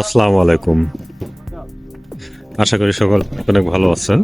আসসালামু আলাইকুম। আশা করি সকল অনেক ভালো আছেন।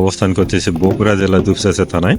অবস্থান করতেছি বগুড়া জেলা দুপচাচা থানায়।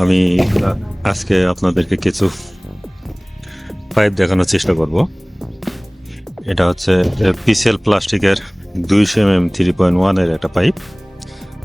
আমি আজকে আপনাদেরকে কিছু পাইপ দেখানোর চেষ্টা করব। এটা হচ্ছে পিসেল প্লাস্টিকের দুইশো এম এম থ্রি পয়েন্ট ওয়ানের একটা পাইপ।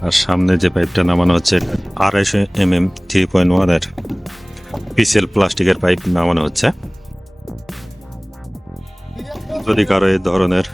আর সামনে যে পাইপটা নামানো হচ্ছে, আড়াইশো এম এম থ্রি পয়েন্ট ওয়ানের পিসেল প্লাস্টিকের পাইপ নামানো হচ্ছে। যদি কারও এই ধরনের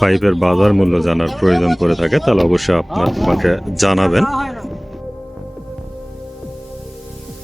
পাইপের বাজার মূল্য জানার প্রয়োজন করে থাকে, তাহলে অবশ্যই আপনার আমাকে জানাবেন।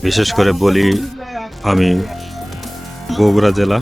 বিশেষ করে বলি আমি বগুড়া জেলা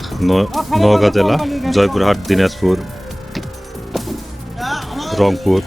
নওগাঁ জেলা, জয়পুরহাট, দিনাজপুর, রংপুর,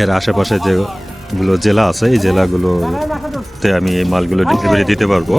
এর আশেপাশে যেগুলো জেলা আছে, এই জেলাগুলোতে আমি এই মালগুলো ডেলিভারি দিতে পারব।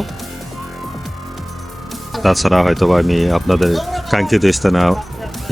তাছাড়া হয়তো আমি আপনাদের কাঙ্ক্ষিত স্থানে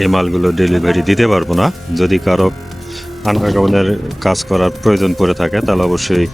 এই মালগুলো ডেলিভারি দিতে পারব না। যদি কারও আন্ডারগ্রাউন্ডের কাজ করার প্রয়োজন পড়ে থাকে, তাহলে অবশ্যই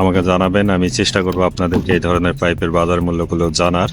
আমাকে জানাবেন। আমি চেষ্টা করব আপনাদেরকে এই ধরনের পাইপের বাজার মূল্যগুলো জানার।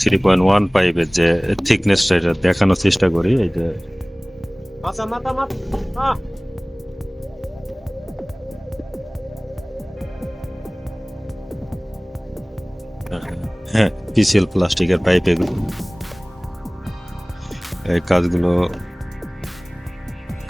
থ্রি পয়েন্ট ওয়ান পাইপের যে থিকনেসটা এটা দেখানোর চেষ্টা করি। এই যে হ্যাঁ পিসিএল প্লাস্টিকের পাইপ এগুলো। এই কাজগুলো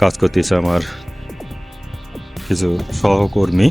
কাজ করতেছে আমার কিছু সহকর্মী।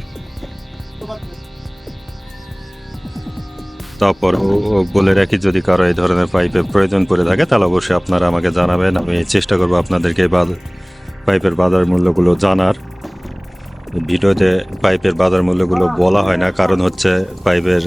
তারপর বলে রাখি, যদি কারও এই ধরনের পাইপের প্রয়োজন পড়ে থাকে, তাহলে অবশ্যই আপনারা আমাকে জানাবেন। আমি চেষ্টা করব আপনাদেরকে পাইপের বাজার মূল্যগুলো জানার। ভিডিওতে পাইপের বাজার মূল্যগুলো বলা হয় না, কারণ হচ্ছে পাইপের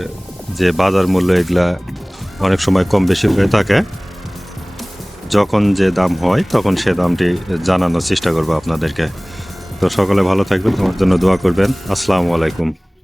যে বাজার মূল্য এগুলা অনেক সময় কম বেশি হয়ে থাকে, যখন যে দাম হয় তখন সে দামটি জানানোর চেষ্টা করব আপনাদেরকে। তো সকলে ভালো থাকবেন, তোমার জন্য দোয়া করবেন। আসসালামু আলাইকুম।